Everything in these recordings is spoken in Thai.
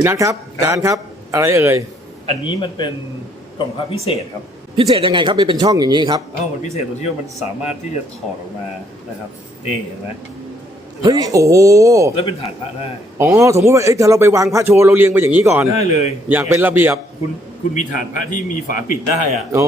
พี่นัทครับอาจารย์ครับอะไรเอ่ยอันนี้มันเป็นกล่องพระพิเศษครับพิเศษยังไงครับเป็นช่องอย่างนี้ครับเอ้ามันพิเศษตรงที่ว่ามันสามารถที่จะถอดออกมานะครับนี่เห็นไหมเฮ้ยโอ้โหแล้วเป็นฐานพระได้อ๋อสมมุติว่าเอ้ยถ้าเราไปวางพระโชว์เราเรียงไปอย่างนี้ก่อนได้เลย อย่างเป็นระเบียบคุณคุณมีฐานพระที่มีฝาปิดได้อะโอ้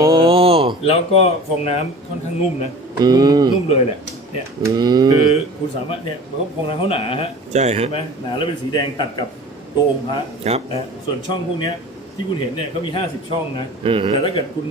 แล้วก็ฟองน้ำค่อนข้างนุ่มนะอืมนุ่มเลยแหละเนี่ยอืคืมอคุณสามารถเนี่ยเพราะฟองน้ำเขาหนาฮะใช่ฮะใช่ไหมหนาแล้วเป็นสีแดงตัดกับ ตัวองค์พระครับนะส่วนช่องพวกเนี้ยที่คุณเห็นเนี่ยเขามี 50 ช่องนะ อืมฮะแต่ถ้าเกิดคุณ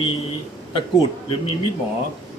มีตะกรุดหรือมีมีดหมอ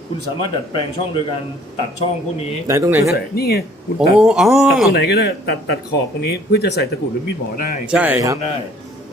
คุณสามารถดัดแปลงช่องโดยการตัดช่องพวกนี้ไหนตรงไหนฮะเพื่อใส่นี่ไงคุณโอ้ตัด อ๋อ ตัดตรงไหนก็ได้ตัดตัดขอบตรงนี้เพื่อจะใส่ตะกรุดหรือมีดหมอได้ใช่ครับช่องได้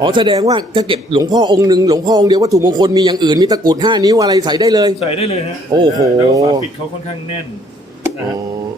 อ๋อแสดงว่าถ้าเก็บหลวงพ่อองค์หนึ่งหลวงพ่อองค์เดียววัตถุมงคลมีอย่างอื่นมีตะกรุดห้านิ้วอะไรใส่ได้เลย ใส่ได้เลยฮะโอ้โห แล้วก็ฝาปิดเขาค่อนข้างแน่นนะอ๋อฮะ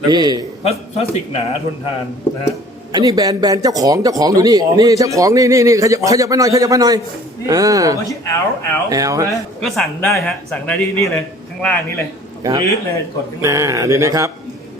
แล้วก็นี่ พลาสพลาสติกหนาทนทานนะฮะ อันนี้แบรนด์แบรนด์เจ้าของเจ้าของอยู่นี่เจ้าของนี่เจ้าของนี่นี่นี่ขยับขยับไปหน่อยขยับไปหน่อยนี่อ่าของเขาชื่อแอลแอล L ฮะก็สั่งได้ฮะ สั่งได้ที่นี่เลย ข้างล่างนี้เลยครับ ยืดเลยกดข้างล่าอ่างนี่นะครับ